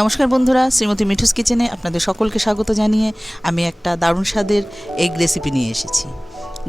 নমস্কার বন্ধুরা, শ্রীমতী মিঠুস কিচেনে আপনাদের সকলকে স্বাগত জানিয়ে আমি একটা দারুণ স্বাদের এগ রেসিপি নিয়ে এসেছি,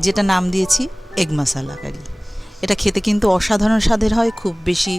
যেটা নাম দিয়েছি এগ মশালা কারি। এটা খেতে কিন্তু অসাধারণ স্বাদের হয়, খুব বেশি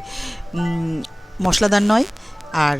মশলাদার নয়, আর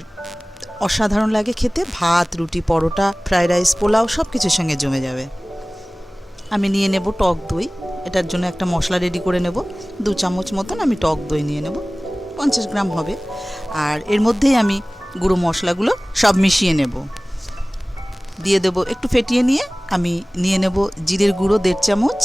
অসাধারণ লাগে খেতে। ভাত, রুটি, পরোটা, ফ্রাইড রাইস, পোলাও সব কিছুর সঙ্গে জমে যাবে। আমি নিয়ে নেব টক দই, এটার জন্য একটা মশলা রেডি করে নেব। দু চামচ মতন আমি টক দই নিয়ে নেব, পঞ্চাশ গ্রাম হবে। আর এর মধ্যেই আমি গুঁড়ো মশলাগুলো সব মিশিয়ে নেব। দিয়ে দেব একটু ফেটিয়ে নিয়ে, আমি নিয়ে নেব জিরের গুঁড়ো দেড় চামচ।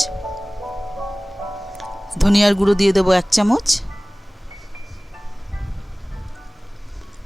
ধনিয়ার গুঁড়ো দিয়ে দেবো এক চামচ।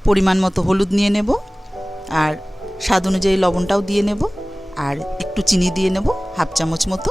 পরিমাণ মতো হলুদ নিয়ে নেব আর স্বাদ অনুযায়ী লবণটাও দিয়ে নেব আর একটু চিনি দিয়ে নেব হাফ চামচ মতো।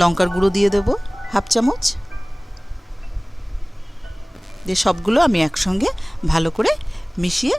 লঙ্কার গুঁড়ো দিয়ে দেব হাফ চামচ। দিয়ে সবগুলো আমি একসঙ্গে ভালো করে মিশিয়ে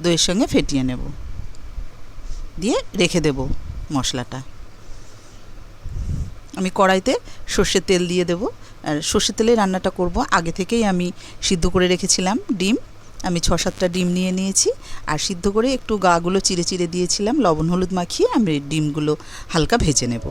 দইয়ের সঙ্গে ফেটিয়ে নেব। দিয়ে রেখে দেব মশলাটা। আমি কড়াইতে সর্ষের তেল দিয়ে দেব। আর সর্ষের তেলে রান্নাটা করব। আগে থেকেই আমি সিদ্ধ করে রেখেছিলাম ডিম। আমি ছ সাতটা ডিম নিয়ে নিয়েছি। আর সিদ্ধ করে একটু গাগুলো চিড়ে চিড়ে দিয়েছিলাম। লবণ, হলুদ মাখিয়ে আমি ডিমগুলো হালকা ভেজে নেব।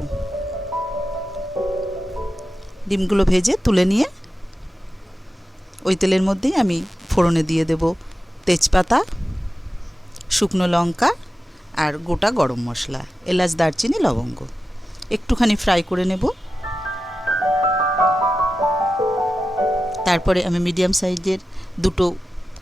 ডিমগুলো ভেজে তুলে নিয়ে ওই তেলের মধ্যেই আমি ফোড়নে দিয়ে দেব। তেজপাতা, শুকনো লঙ্কা আর গোটা গরম মশলা, এলাচ, দারচিনি, লবঙ্গ। একটুখানি ফ্রাই করে নেব। তারপরে আমি মিডিয়াম সাইজের দুটো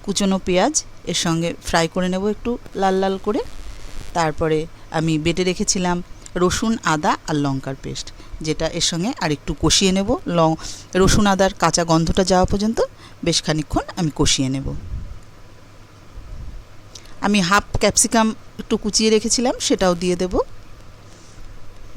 কুচনো পেঁয়াজ এর সঙ্গে ফ্রাই করে নেব একটু লাল লাল করে। তারপরে আমি বেটে রেখেছিলাম রসুন, আদা আর লঙ্কার পেস্ট, যেটা এর সঙ্গে আর একটু কষিয়ে নেব। লং, রসুন, আদার কাঁচা গন্ধটা যাওয়া পর্যন্ত বেশ খানিকক্ষণ আমি কষিয়ে নেব। আমি হাফ ক্যাপসিকাম একটু কুচিয়ে রেখেছিলাম, সেটাও দিয়ে দেব।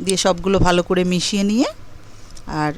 দিয়ে সবগুলো ভালো করে মিশিয়ে নিয়ে, আর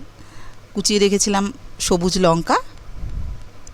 কুচিয়ে রেখেছিলাম সবুজ লঙ্কা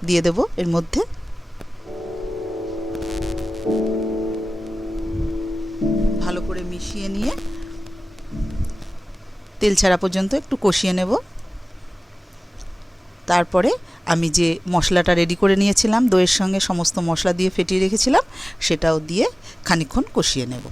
দিয়ে দেব এর মধ্যে। ভালো করে মিশিয়ে নিয়ে তেল ছাড়া পর্যন্ত একটু কষিয়ে নেব। তারপরে আমি যে মশলাটা রেডি করে নিয়েছিলাম, দইয়ের সঙ্গে সমস্ত মশলা দিয়ে ফেটিয়ে রেখেছিলাম, সেটাও দিয়ে খানিকক্ষণ কষিয়ে নেব।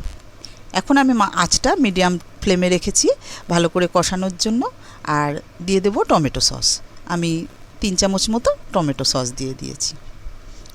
এখন আমি আঁচটা মিডিয়াম ফ্লেমে রেখেছি, ভালো করে কষানোর জন্য, আর দিয়ে দেব টমেটো সস। আমি তিন চামচ মতো টমেটো সস দিয়ে দিয়েছি।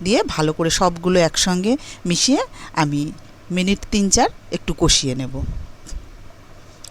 দিয়ে ভালো করে সবগুলো একসঙ্গে মিশিয়ে আমি মিনিট তিন চার একটু কষিয়ে নেব।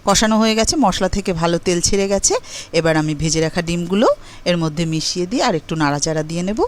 কষানো হয়ে গেছে, মশলা থেকে ভালো তেল ছেড়ে গেছে। এবার আমি ভেজে রাখা ডিমগুলো এর মধ্যে মিশিয়ে দিয়ে আর একটু নাড়াচাড়া দিয়ে নেব।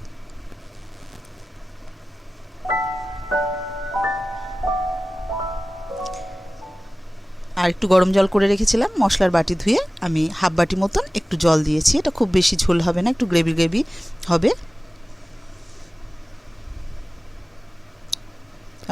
আর একটু গরম জল করে রেখেছিলাম, মশলার বাটি ধুয়ে আমি হাফ বাটি মতন একটু জল দিয়েছি। এটা খুব বেশি ঝোল হবে না, একটু গ্রেভি গ্রেভি হবে।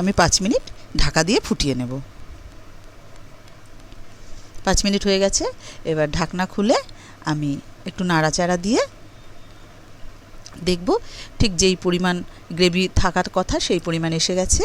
আমি পাঁচ মিনিট ঢাকা দিয়ে ফুটিয়ে নেব। পাঁচ মিনিট হয়ে গেছে, এবার ঢাকনা খুলে আমি একটু নাড়াচাড়া দিয়ে দেখব ঠিক যেই পরিমাণ গ্রেভি থাকার কথা সেই পরিমাণ এসে গেছে।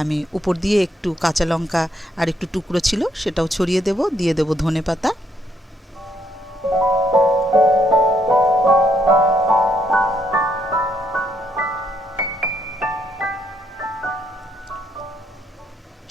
আমি উপর দিয়ে একটু কাঁচা লঙ্কা আর একটু টুকরো ছিল সেটাও ছড়িয়ে দেব, দিয়ে দেব ধনে পাতা।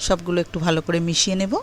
সবগুলো একটু ভালো করে মিশিয়ে নেব।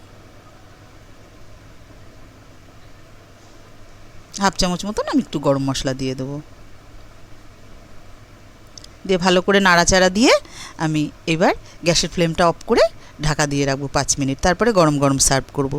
হাফ চামচ মতন আমি একটু গরম মশলা দিয়ে দেবো। দিয়ে ভালো করে নাড়াচাড়া দিয়ে আমি এবার গ্যাসের ফ্লেমটা অফ করে ঢাকা দিয়ে রাখব পাঁচ মিনিট। তারপরে গরম গরম সার্ভ করব।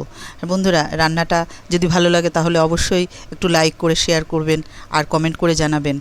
বন্ধুরা, রান্নাটা যদি ভালো লাগে তাহলে অবশ্যই একটু লাইক করে শেয়ার করবেন আর কমেন্ট করে জানাবেন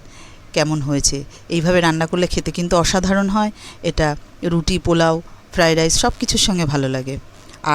কেমন হয়েছে। এইভাবে রান্না করলে খেতে কিন্তু অসাধারণ হয়। এটা রুটি, পোলাও, ফ্রাইড রাইস সব কিছুর সঙ্গে ভালো লাগে।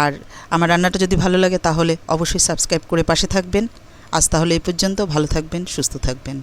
আর আমার রান্নাটা যদি ভালো লাগে তাহলে অবশ্যই সাবস্ক্রাইব করে পাশে থাকবেন। আজ তাহলে এই পর্যন্ত ভালো থাকবেন সুস্থ থাকবেন।